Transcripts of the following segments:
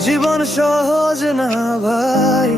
জীবন সহজ না ভাই।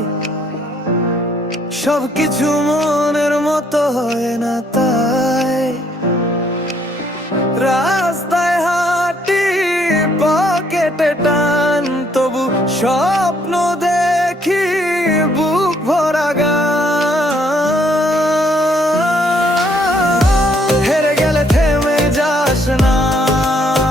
সবকিছু মনের মতো হয় না তাই।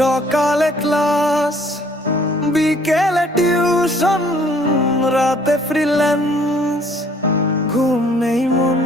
সকালে ক্লাস, বিকেলে টিউশন, রাতে ফ্রিল্যান্স ঘুম নেই মন,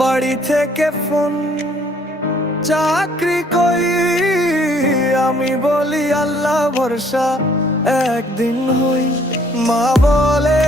বাড়ি থেকে ফোন। চাকরি কই আমি বলি আল্লাহ ভরসা, একদিন হই। মা বলে,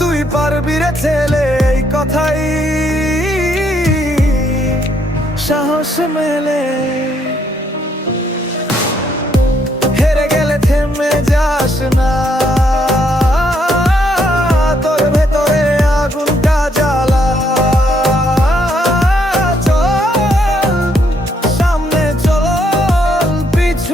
তুই পারবি রে ছেলে, এই কথাই। সাহস মেলে।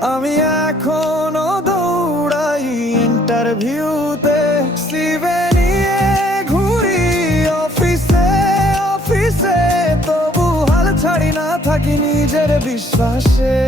আমি এখনও দৌড়াই ইন্টারভিউতে সিভে নিয়ে ঘুরি অফিসে অফিসে, তবু হাল ছাড়ি না, থাকি নিজের বিশ্বাসে।